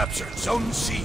captured Zone C.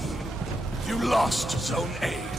You lost Zone A.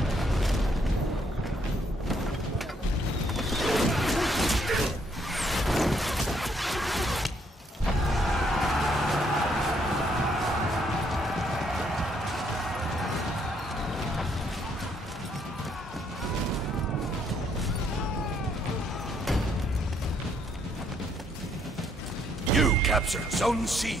Zone C.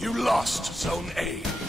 You lost Zone A.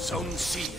Zone C.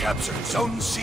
captured Zone C.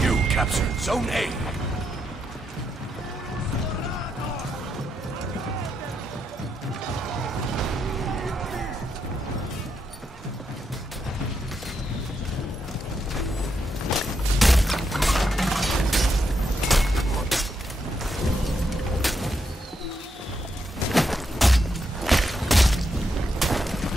You captured Zone A.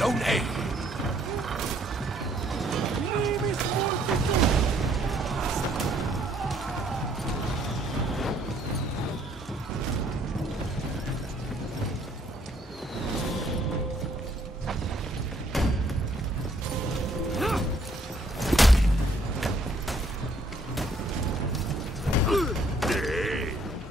Zone A.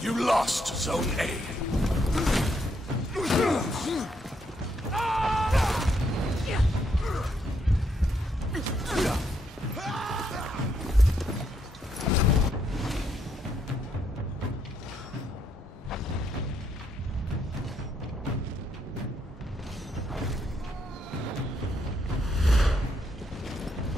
You lost Zone A.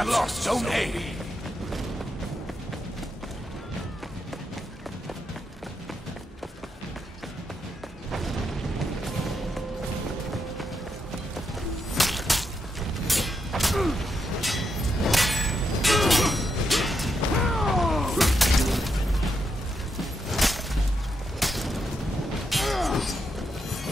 captured lost Zone A.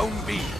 Zone B.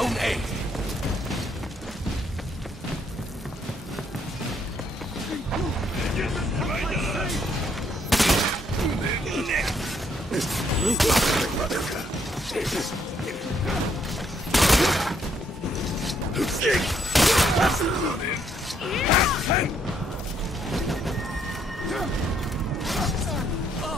Zone A.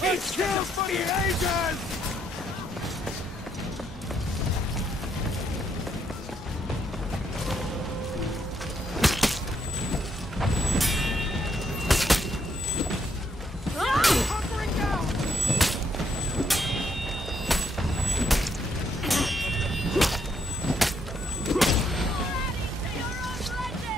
It's kills for the agents!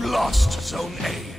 You lost Zone A.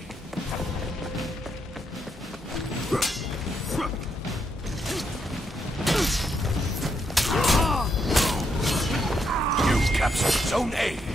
Zone A.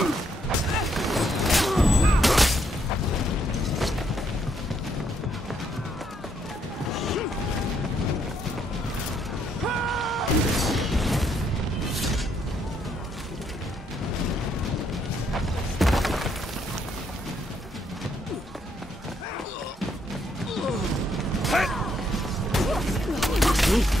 Back!